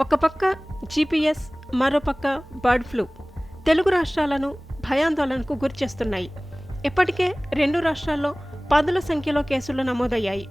ఒక పక్క జీపీఎస్ మరోపక్క బర్డ్ ఫ్లూ. తెలుగు రాష్ట్రాలను భయాందోళనకు గురిచేస్తున్నాయి ఇప్పటికే రెండు రాష్ట్రాల్లో పదుల సంఖ్యలో కేసులు నమోదయ్యాయి.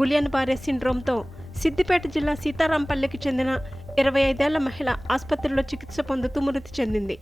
గులియన్ బారే సిండ్రోమ్తో సిద్దిపేట జిల్లా సీతారాంపల్లికి చెందిన ఇరవై ఐదేళ్ళ మహిళ ఆసుపత్రిలో చికిత్స పొందుతూ మృతి చెందింది.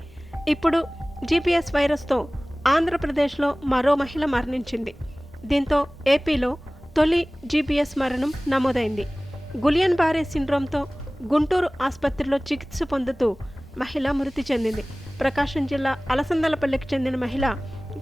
ఇప్పుడు జీపీఎస్ వైరస్తో ఆంధ్రప్రదేశ్లో మరో మహిళ మరణించింది. దీంతో ఏపీలో తొలి జీపీఎస్ మరణం నమోదైంది. గులియన్ బారే సిండ్రోమ్తో గుంటూరు ఆసుపత్రిలో చికిత్స పొందుతూ మహిళ మృతి చెందింది. ప్రకాశం జిల్లా అలసందలపల్లికి చెందిన మహిళ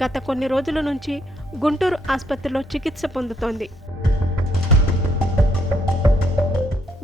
గత కొన్ని రోజుల నుంచి గుంటూరు ఆసుపత్రిలో చికిత్స పొందుతోంది.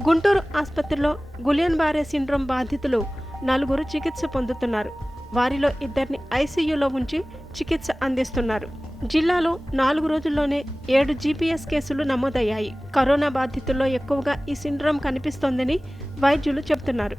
గుంటూరు ఆసుపత్రిలో గులియన్ బారే సిండ్రోమ్ బాధితులు నలుగురు చికిత్స పొందుతున్నారు. వారిలో ఇద్దరిని ఐసీయూలో ఉంచి చికిత్స అందిస్తున్నారు. జిల్లాలో నాలుగు రోజుల్లోనే ఏడు జీపీఎస్ కేసులు నమోదయ్యాయి. కరోనా బాధితుల్లో ఎక్కువగా ఈ సిండ్రోమ్ కనిపిస్తోందని వైద్యులు చెబుతున్నారు.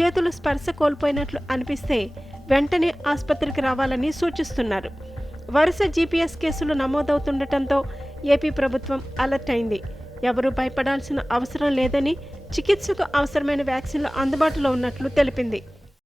చేతులు స్పర్శ కోల్పోయినట్లు అనిపిస్తే వెంటనే ఆసుపత్రికి రావాలని సూచిస్తున్నారు. వరుస జీపీఎస్ కేసులు నమోదవుతుండటంతో ఏపీ ప్రభుత్వం అలర్ట్ అయింది. ఎవరూ భయపడాల్సిన అవసరం లేదని చికిత్సకు అవసరమైన వ్యాక్సిన్లు అందుబాటులో ఉన్నట్లు తెలిపింది.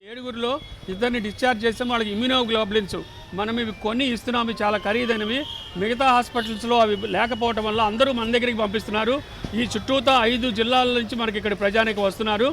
ఏడుగురిలో ఇద్దరిని డిశ్చార్జ్ చేసాం వాళ్ళకి ఇమ్యూనోగ్లోబులిన్స్ మనం ఇవి కొన్ని ఇస్తున్నాము చాలా ఖరీదైనవి. మిగతా హాస్పిటల్స్లో అవి లేకపోవటం వల్ల అందరూ మన దగ్గరికి పంపిస్తున్నారు. ఈ చుట్టూతా ఐదు జిల్లాల నుంచి మనకి ఇక్కడ ప్రజానికి వస్తున్నారు.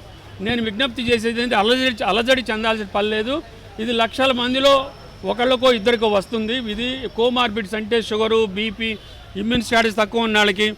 నేను విజ్ఞప్తి చేసేది అలజడి అలజడి చెందాల్సిన పని లేదు. ఇది లక్షల మందిలో ఒకళ్ళకో ఇద్దరికో వస్తుంది. ఇది కోమార్బిడ్స్ అంటే షుగరు బీపీ ఇమ్యూన్ స్టాటస్ తక్కువ ఉన్న వాళ్ళకి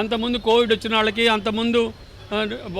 అంతకుముందు కోవిడ్ వచ్చిన వాళ్ళకి అంతకుముందు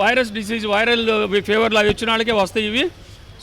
వైరస్ డిసీజ్ వైరల్ ఫీవర్లు అవి వచ్చిన వాళ్ళకే వస్తాయి ఇవి.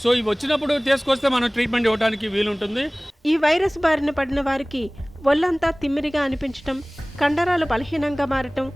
సో ఇవి వచ్చినప్పుడు తీసుకొస్తే మనం ట్రీట్మెంట్ ఇవ్వడానికి వీలుంటుంది. ఈ వైరస్ బారిన పడిన వారికి ఒళ్ళంతా తిమ్మిరిగా అనిపించటం కండరాలు బలహీనంగా మారటం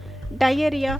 డయేరియా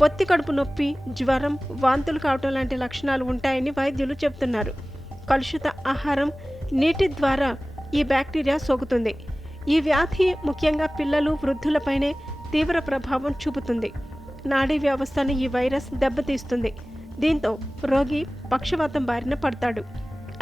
పొత్తి కడుపు నొప్పి జ్వరం వాంతులు కావటం లాంటి లక్షణాలు ఉంటాయని వైద్యులు చెబుతున్నారు. కలుషిత ఆహారం నీటి ద్వారా ఈ బ్యాక్టీరియా సోకుతుంది. ఈ వ్యాధి ముఖ్యంగా పిల్లలు వృద్ధులపైనే తీవ్ర ప్రభావం చూపుతుంది. నాడీ వ్యవస్థను ఈ వైరస్ దెబ్బతీస్తుంది. దీంతో రోగి పక్షవాతం బారిన పడతాడు.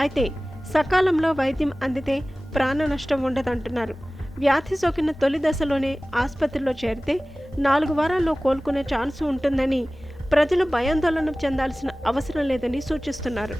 అయితే సకాలంలో వైద్యం అందితే ప్రాణ నష్టం ఉండదంటున్నారు. వ్యాధి సోకిన తొలి దశలోనే ఆసుపత్రిలో చేరితే నాలుగు వారాల్లో కోలుకునే ఛాన్స్ ఉంటుందని ప్రజలు భయాందోళన చెందాల్సిన అవసరం లేదని సూచిస్తున్నారు.